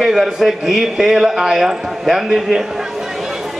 सबके घर से घी तेल आया। ध्यान दीजिए।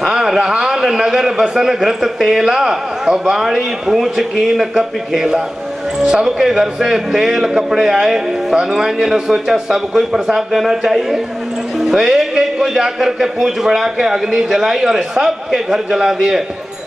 हाँ रहान नगर बसन घृत तेला, और बाड़ी पूछ कीन कप खेला। सबके घर से तेल कपड़े आए तो हनुमान जी ने सोचा सबको ही प्रसाद देना चाहिए। तो एक एक को जाकर के पूछ बढ़ा के अग्नि जलाई, और सबके घर जला दिए।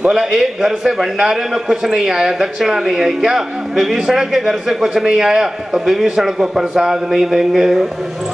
बोला, एक घर से भंडारे में कुछ नहीं आया, दक्षिणा नहीं आई। क्या? विभीषण के घर से कुछ नहीं आया तो विभीषण को प्रसाद नहीं देंगे।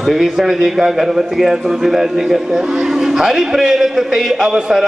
विभीषण जी का घर बच गया, तुलसीदास जी कहते हैं। हरि प्रेरित ते अवसर,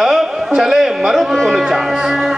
चले मरुत उनचास।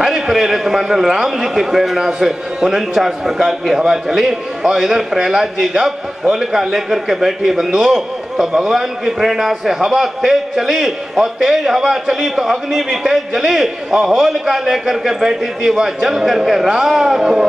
हरि प्रेरित मंडल राम जी की प्रेरणा से उनचास प्रकार की हवा चली और इधर प्रहलाद जी जब होलिका लेकर के बैठी, बंधुओं तो भगवान की प्रेरणा से हवा तेज चली और तेज हवा चली तो अग्नि भी तेज जली और होलिका लेकर के बैठी थी, वह जल करके राख हो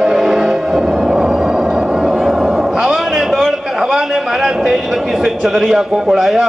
हवा ने दौड़कर, हवा ने महाराज तेज गति से चदरिया को उड़ाया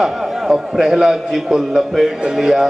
और प्रहलाद जी को लपेट लिया।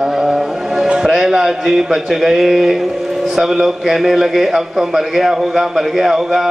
प्रहलाद जी बच गए। सब लोग कहने लगे, अब तो मर गया होगा, मर गया होगा।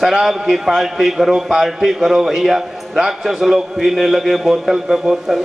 शराब की पार्टी करो पार्टी करो भैया। राक्षस लोग पीने लगे बोतल पे बोतल।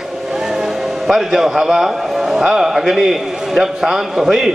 पर जब हवा हाँ अग्नि जब शांत हुई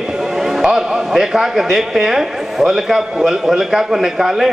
और देखा के देखते हैं, होलका होलका को निकाले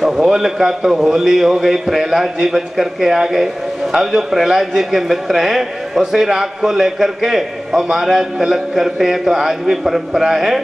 तो होलका तो होली हो गई, प्रहलाद जी बच करके आ गए। अब जो प्रहलाद जी के मित्र हैं, उसी राग को लेकर के, और महाराज तलक करते हैं तो आज भी परंपरा है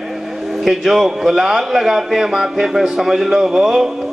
कि जो गुलाल लगाते हैं माथे पे, समझ लो वो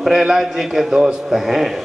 प्रहलाद जी के दोस्त हैं।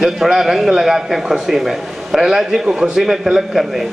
जो थोड़ा रंग लगाते हैं खुशी में, प्रहलाद जी को खुशी में तिलक कर रहे हैं।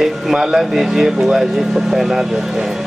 एक माला दीजिए, बुआ जी को पहना देते हैं।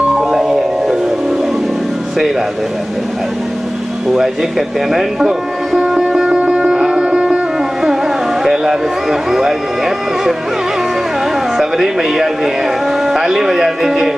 बुलाइए से राधे राधे। बुआ जी कहते हैं ना इनको कैलाश में बुआ जी हैं, प्रसिद्ध सबरी मैया जी हैं, ताली बजा दीजिए।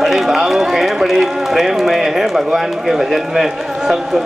बड़ी भावुक हैं, बड़ी प्रेम में है, भगवान के भजन में सबको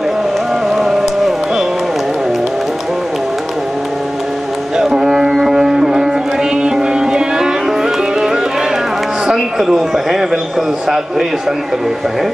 संत रूप हैं, बिल्कुल साध्वी संत रूप हैं।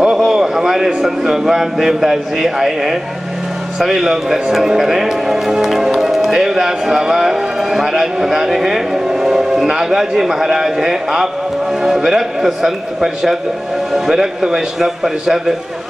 ओहो, हमारे संत भगवान देवदास जी आए हैं। सभी लोग दर्शन करें। देवदास बाबा महाराज पधारे हैं। नागा जी महाराज हैं। आप विरक्त संत परिषद, विरक्त वैष्णव परिषद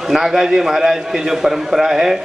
नागा जी महाराज की जो परंपरा है,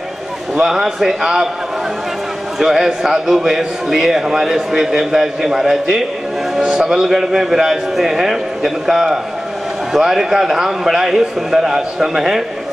वहाँ से आप जो है साधु वेश लिए हमारे श्री देवदास जी महाराज जी। सबलगढ़ में विराजते हैं। जिनका द्वारिका धाम बड़ा ही सुंदर आश्रम है।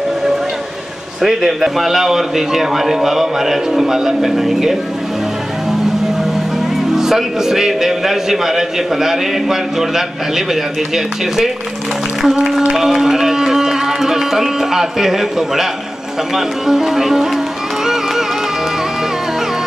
श्री देवदास माला और दीजिए हमारे बाबा महाराज को माला पहनाएँगे। संत श्री देवदास जी महाराज जी पधारे, एक बार जोरदार ताली बजा दीजिए अच्छे से। बाबा महाराज के सम्मान। में संत आते हैं तो बड़ा सम्मान।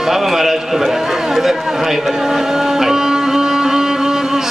बाबा महाराज को बजा इधर हाँ इधर।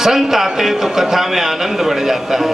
संत आते हैं तो कथा में आनंद बढ़ जाता है।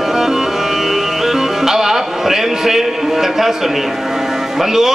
अब आप प्रेम से कथा सुनिए। बंधुओं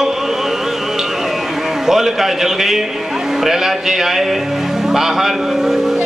होलिका जल गई, प्रहलाद जी आए, बाहर,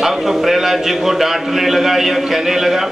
अब तो प्रहलाद जी को डांटने लगा या कहने लगा,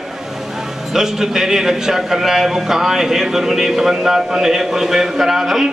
दुष्ट तेरी रक्षा कर रहा है, वो कहाँ है? हे दुर्वनीत बंदात्मन हे कुलभेद कराधम,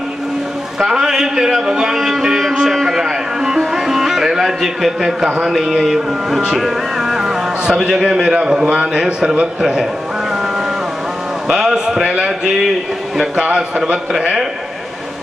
कहाँ है तेरा भगवान जो तेरी रक्षा कर रहा है? प्रहलाद जी कहते हैं, कहाँ नहीं है ये पूछिए सब जगह मेरा भगवान है, सर्वत्र है। बस प्रहलाद जी ने कहा, सर्वत्र है।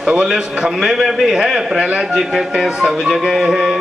तो बोले, उस खंभे में भी है, प्रहलाद जी कहते हैं, सब जगह है।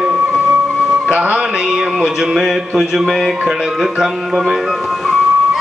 कहा नहीं है मुझमें, तुझ में, खड़ग खम्भ में?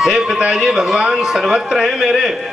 हे पिताजी, भगवान सर्वत्र है मेरे।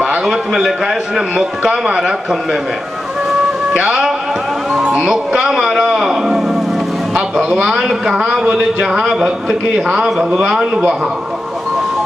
भागवत में लिखा है, इसने मुक्का मारा खंभे में। क्या? मुक्का मारा? अब भगवान कहा? बोले, जहाँ भक्त की, हाँ, भगवान वहाँ।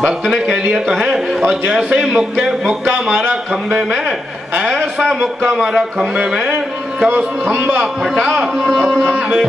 भक्त ने कह लिया तो है। और जैसे ही मुक्के मुक्का मारा खंबे में, ऐसा मुक्का मारा खंबे में कि उस खंबा फटा और खंबे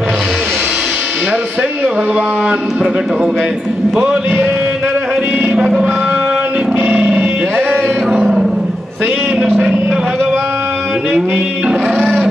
नरसिंह भगवान प्रकट हो गए। बोलिए, नरहरि भगवान की सीन सिंह भगवान की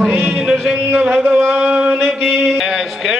सीन सिंह भगवान की इसके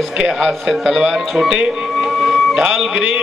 इसके हाथ से तलवार छूटी। ढाल गिरी।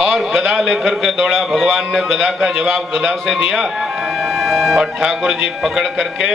और गदा लेकर के दौड़ा। भगवान ने गदा का जवाब गदा से दिया और ठाकुर जी पकड़ करके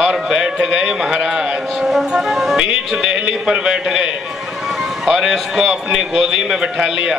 और बैठ गए महाराज। बीच दहली पर बैठ गए और इसको अपनी गोदी में बैठा लिया।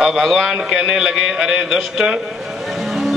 और भगवान कहने लगे, अरे दुष्ट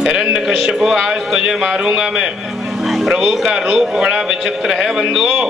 हिरण्य कश्यपो आज तुझे मारूँगा मैं। प्रभु का रूप बड़ा विचित्र है, बंधुओं।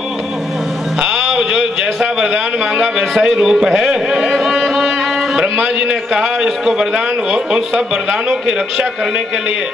हाँ जो जैसा वरदान मांगा, वैसा ही रूप है। ब्रह्मा जी ने कहा, इसको वरदान उन सब वरदानों की रक्षा करने के लिए,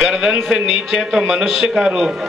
गर्दन से नीचे तो मनुष्य का रूप,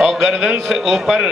और गर्दन से ऊपर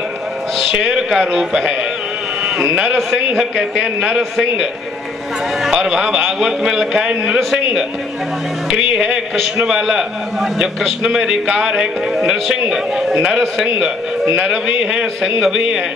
शेर का रूप है। नरसिंह कहते हैं, नरसिंह। और वहाँ भागवत में लिखा है नरसिंह क्री है कृष्ण वाला, जो कृष्ण में रिकार है नरसिंह नरसिंह नर भी है, सिंह भी है।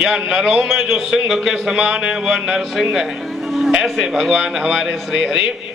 या नरों में जो सिंह के समान है, वह नरसिंह है। ऐसे भगवान हमारे श्री हरि।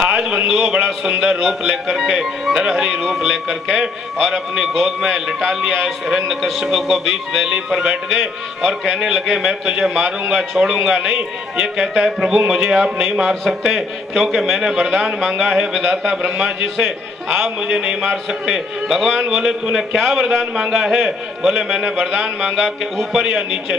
आज बंधुओं, बड़ा सुंदर रूप लेकर के नरहरी रूप लेकर के, और अपनी गोद में लिटा लिया, इस हिरण्य कश्यप को बीच दहली पर बैठ गए, और कहने लगे, मैं तुझे मारूँगा, छोड़ूँगा नहीं। ये कहता है, प्रभु, मुझे आप नहीं मार सकते, क्योंकि मैंने वरदान मांगा है विदाता ब्रह्मा जी से। आप मुझे नहीं मार सकते। भगवान बोले, तूने क्या वरदान मांगा है? बोले, मैंने वरदान मांगा कि ऊपर या नीचे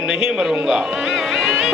नहीं मरूँगा।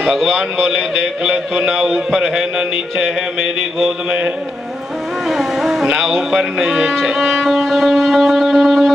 भगवान बोले देख ले तू ना ऊपर है ना नीचे है मेरी गोद में है। ना ऊपर नहीं नीचे।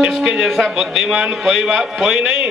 इसके जैसा बुद्धिमान कोई बात कोई नहीं।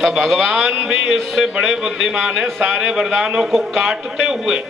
तो भगवान भी इससे बड़े बुद्धिमान है सारे वरदानों को काटते हुए।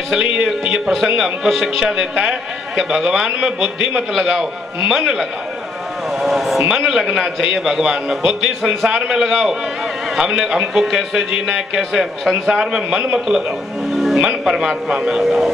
इसलिए ये, ये प्रसंग हमको शिक्षा देता है कि भगवान में बुद्धि मत लगाओ मन लगाओ। मन लगना चाहिए भगवान में बुद्धि संसार में लगाओ। हमने हमको कैसे जीना है, कैसे संसार में मन मत लगाओ, मन परमात्मा में लगाओ।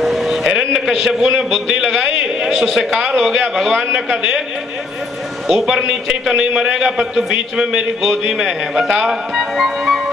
हिरण्य कश्यपु ने बुद्धि लगाई, सुशिकार हो गया, भगवान ने कहा, देख, ऊपर नीचे ही तो नहीं मरेगा, पर तू बीच में मेरी गोदी में है, बता।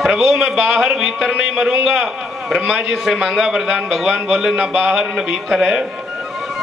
प्रभु, मैं बाहर भीतर नहीं मरूँगा। ब्रह्मा जी से मांगा वरदान, भगवान बोले, ना बाहर, न भीतर है।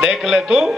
देख ले तू,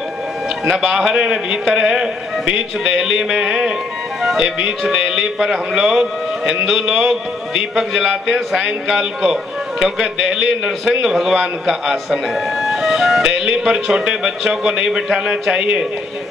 न बाहर है, न भीतर है। बीच दिल्ली में है। ये बीच दिल्ली पर हम लोग, हिंदू लोग दीपक जलाते हैं सायंकाल को, क्योंकि दिल्ली नरसिंह भगवान का आसन है। दिल्ली पर छोटे बच्चों को नहीं बिठाना चाहिए।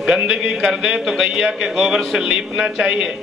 गंदगी कर दे तो गैया के गोबर से लीपना चाहिए।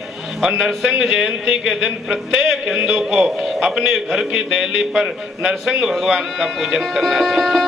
और नरसिंह जयंती के दिन प्रत्येक हिंदू को अपने घर की दिल्ली पर नरसिंह भगवान का पूजन करना चाहिए।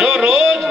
जो रोज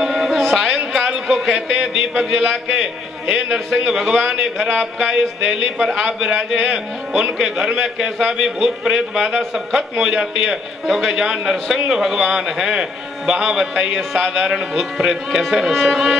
सायंकाल को कहते हैं, दीपक जला के, हे नरसिंह भगवान, ये घर आपका इस दिल्ली पर आप विराजे हैं। उनके घर में कैसा भी भूत प्रेत बाधा सब खत्म हो जाती है, क्योंकि जहाँ नरसिंह भगवान हैं, वहाँ बताइए साधारण भूत प्रेत कैसे रह सकते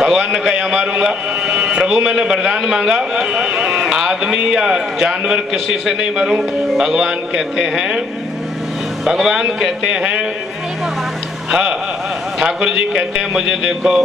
भगवान ने कहा मारूँगा। प्रभु, मैंने वरदान मांगा। आदमी या जानवर किसी से नहीं मरूं। भगवान कहते हैं, भगवान कहते हैं हाँ ठाकुर जी कहते हैं, मुझे देखो,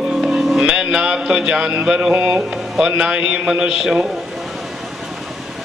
मैं ना तो जानवर हूँ और ना ही मनुष्य हूँ।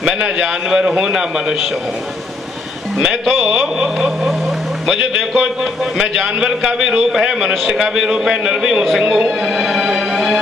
मैं ना जानवर हूँ, ना मनुष्य हूँ। मैं तो मुझे देखो, मैं जानवर का भी रूप है, मनुष्य का भी रूप है, नर भी हूँ, सिंह हूँ।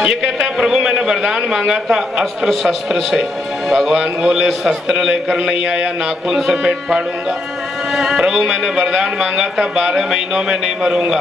ये कहता है, प्रभु, मैंने वरदान मांगा था अस्त्र शस्त्र से। भगवान बोले, शस्त्र लेकर नहीं आया, नाखून से पेट फाड़ूँगा। प्रभु, मैंने वरदान मांगा था, बारह महीनों में नहीं मरूँगा।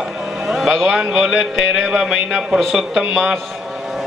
भगवान बोले, तेरहवा महीना पुरुषोत्तम मास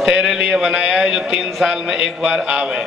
तेरे लिए बनाया है, जो तीन साल में एक बार आवे।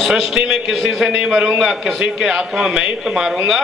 सृष्टि में किसी से नहीं मरूँगा, किसी के आत्मा में ही तो मारूँगा।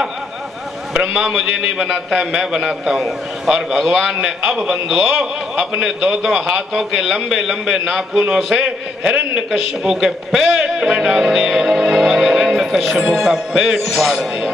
ब्रह्मा मुझे नहीं बनाता है, मैं बनाता हूँ। और भगवान ने, अब बंधुओं, अपने दो दो हाथों के लंबे लंबे नाखूनों से हिरण्य के पेट में डाल दिए और हिरण्य कश्यपु का पेट फाड़ दिया।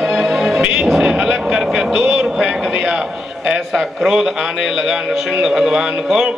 बीच से अलग करके दूर फेंक दिया। ऐसा क्रोध आने लगा नृसिंह भगवान को।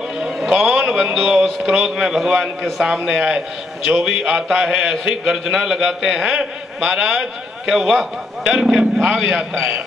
कौन बंधुओं उस क्रोध में भगवान के सामने आए? जो भी आता है, ऐसी गर्जना लगाते हैं। महाराज, के वह डर के भाग जाता है।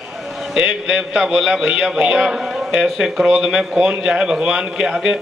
एक देवता बोला, भैया भैया, ऐसे क्रोध में कौन जाए भगवान के आगे?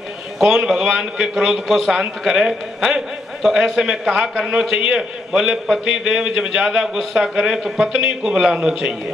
कौन भगवान के क्रोध को शांत करे? हैं? तो ऐसे में कहा करना चाहिए, बोले, पति देव, जब ज़्यादा गुस्सा करे तो पत्नी को बुलाना चाहिए।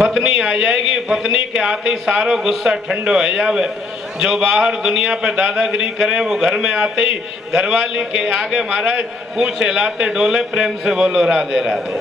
पत्नी आ जाएगी, पत्नी के आते ही सारो गुस्सा ठंडो हो जावे। जो बाहर दुनिया पे दादागिरी करें, वो घर में आते ही घरवाली के आगे महाराज पूछ लाते डोले, प्रेम से बोलो, राधे राधे।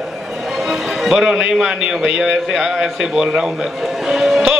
बोलो, नहीं मानियो भैया, ऐसे ऐसे बोल रहा हूँ मैं। तो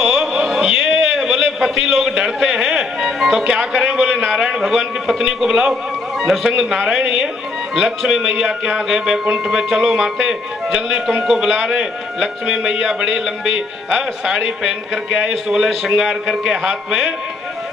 ये बोले, पति लोग डरते हैं तो क्या करें? बोले, नारायण भगवान की पत्नी को बुलाओ। नरसिंह नारायण ही है। लक्ष्मी मैया के यहाँ गए बैकुंठ में, चलो माते जल्दी तुमको बुला रहे लक्ष्मी मैया बड़ी लंबी साड़ी पहन करके आई सोलह श्रृंगार करके हाथ में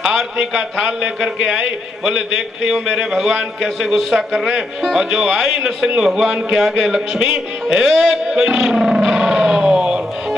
आरती का थाल लेकर के आई। बोले, देखती हूँ, मेरे भगवान कैसे गुस्सा कर रहे हैं। और जो आई नरसिंह, भगवान के आगे लक्ष्मी, एक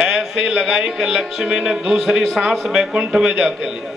ऐसे लगाई कि लक्ष्मी ने दूसरी सांस बैकुंठ में जाके लिया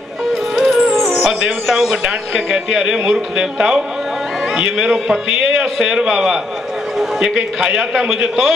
और देवताओं को डांट के कहती है, अरे मूर्ख देवताओं, ये मेरो पति है या शेर बाबा? ये कहीं खा जाता मुझे तो?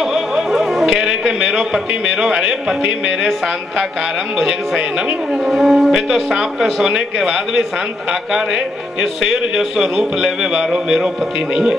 कह रहे थे, मेरो पति, मेरो, अरे पति मेरे शांता कारम भुजग सैनम। वे तो सांप पे सोने के बाद भी शांत आकार है। ये शेर जैसो रूप लेवे वारो मेरो पति नहीं है।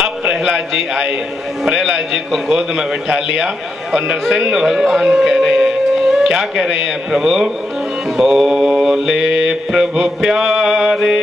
अब प्रहलाद जी आए। प्रहलाद जी को गोद में बैठा लिया और नरसिंह भगवान कह रहे हैं, क्या कह रहे हैं प्रभु? बोले प्रभु प्यारे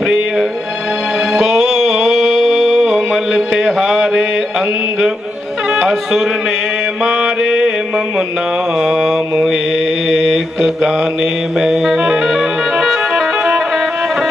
प्रिय, कोमल तिहारे अंग, असुर ने मारे मम नाम एक गाने में।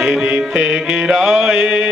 गिरीते गिराए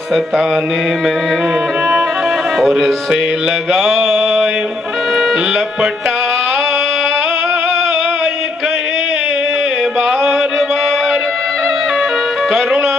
सताने में और से लगाए लपटा कहे बार बार, करुणा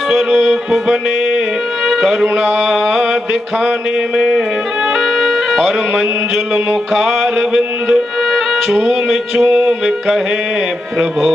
स्वरूप बने, करुणा दिखाने में और मंजुल मुखार बिंद चूम चूम कहे प्रभु।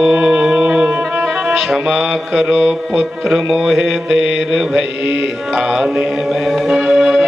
क्षमा करो पुत्र मोहे देर भई आने में।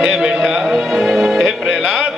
हे बेटा, हे प्रहलाद,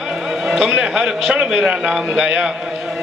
तुमने हर क्षण मेरा नाम गाया,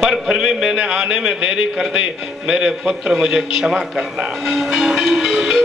पर फिर भी मैंने आने में देरी कर दी। मेरे पुत्र मुझे क्षमा करना।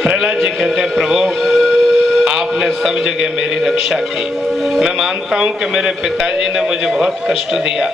प्रहलाद जी कहते हैं, प्रभु, आपने सब जगह मेरी रक्षा की। मैं मानता हूँ कि मेरे पिताजी ने मुझे बहुत कष्ट दिया।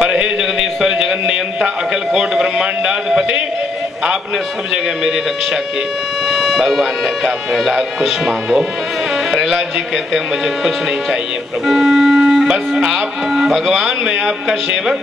पर हे जगदीश्वर जगन नियंता अखिल कोट ब्रह्मांडाधिपति आपने सब जगह मेरी रक्षा की। भगवान ने कहा, प्रहलाद, कुछ मांगो। प्रहलाद जी कहते हैं, मुझे कुछ नहीं चाहिए प्रभु। बस आप, भगवान, में आपका सेवक।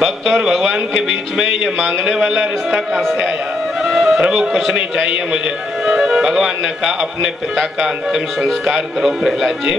भक्त और भगवान के बीच में ये मांगने वाला रिश्ता कहाँ से आया? प्रभु, कुछ नहीं चाहिए मुझे। भगवान ने कहा, अपने पिता का अंतिम संस्कार करो प्रहलाद जी।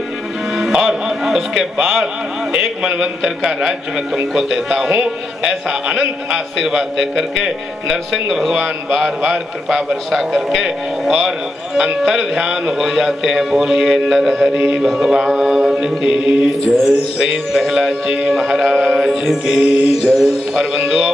और उसके बाद एक मनवंतर का राज्य मैं तुमको देता हूँ। ऐसा अनंत आशीर्वाद दे करके नरसिंह भगवान बार बार कृपा वर्षा करके और अंतर ध्यान हो जाते हैं। बोलिए नरहरि भगवान की जय। श्री प्रहलाद जी महाराज की जय। और बंधुओं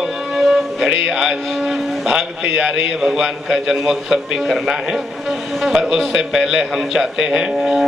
घड़ी आज भागती जा रही है, भगवान का जन्मोत्सव भी करना है। पर उससे पहले हम चाहते हैं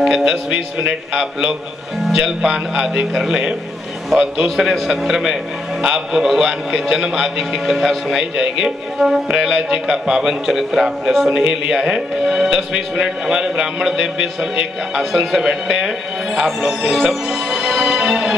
कि 10-20 मिनट आप लोग जलपान आदि कर लें और दूसरे सत्र में आपको भगवान के जन्म आदि की कथा सुनाई जाएगी। प्रहलाद जी का पावन चरित्र आपने सुन ही लिया है। 10-20 मिनट हमारे ब्राह्मण देव भी सब एक आसन से बैठते हैं, आप लोग भी सब।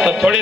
तो थोड़ी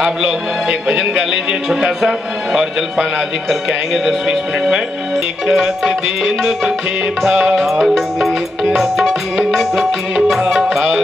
आप लोग एक भजन गा लीजिए छोटा सा और जलपान आदि करके आएँगे दस बीस मिनट में। एक दिन दुखी था। दिन दुखी था।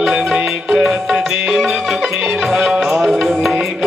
दिन दुखी था। वाल्मीक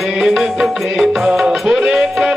दिन दुखी था। बुरे कर्म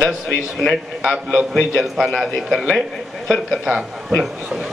दस बीस मिनट आप लोग भी जलपान आदि कर लें फिर कथा पुनः सुनें।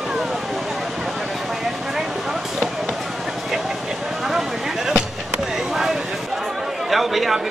जाओ भैया आप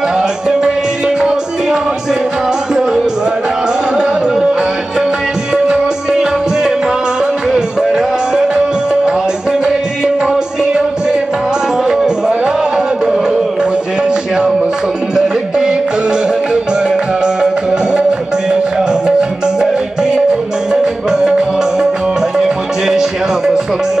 folks.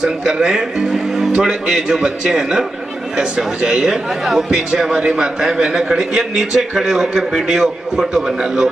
दर्शन कर रहे हैं। थोड़े ये जो बच्चे हैं ना, ऐसे हो जाइए। वो पीछे हमारी माताएँ, बहनें खड़ी, ये नीचे खड़े होकर वीडियो, फ़ोटो बना लो।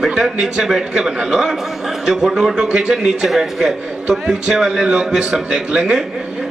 बेटा, नीचे बैठ के बना लो हाँ? जो फ़ोटो वोटो खींचे, नीचे बैठ के। तो पीछे वाले लोग भी सब देख लेंगे।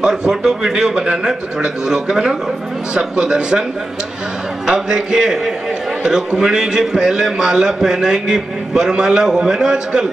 और फ़ोटो, वीडियो बनाना है तो थोड़ा दूर होके बना लो। सबको दर्शन। अब देखिए रुक्मिणी जी पहले माला पहनाएँगी बरमाला होवे ना आजकल?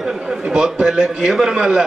बहुत पहले की है बरमाला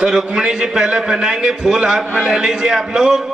तो रुक्मिणी जी पहले पहनाएँगे, फूल हाथ में ले लीजिए आप लोग।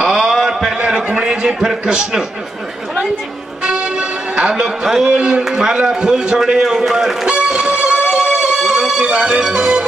और पहले रुक्मिणी जी, फिर कृष्ण। आप लोग फूल, माला फूल छोड़िए ऊपर। फूलों की बारिश।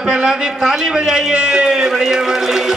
पहला दी ताली बजाइए, बढ़िया वाली।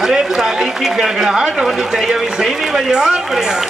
अरे ताली की गड़गड़ाहट होनी चाहिए, अभी सही नहीं बजे। और बढ़िया।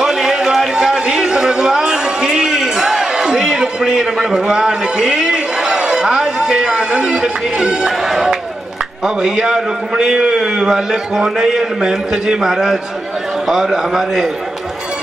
बोलिए, द्वारकाधीश भगवान की। श्री रुक्मिणी रमण भगवान की। आज के आनंद की। और भैया, रुक्मिणी वाले कौन है ये महंत जी महाराज? और हमारे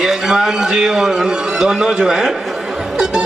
यजमान जी और दोनों जो हैं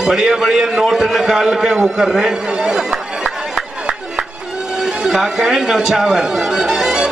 बढ़िया बढ़िया नोट निकाल के वो कर रहे हैं। का कहें नौछावर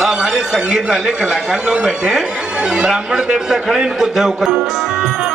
हमारे संगीत वाले कलाकार लोग बैठे हैं। ब्राह्मण देवता खड़े इनको देव कर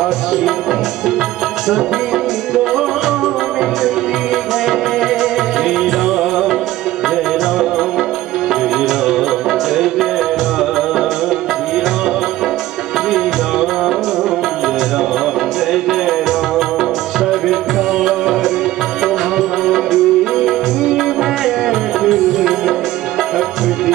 आशीष सभी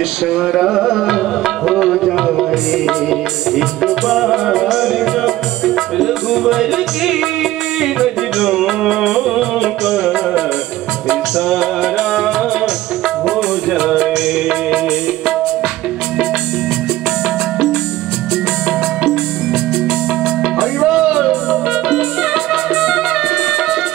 इशारा हो जाए एक बार जब रघुवर की Sara.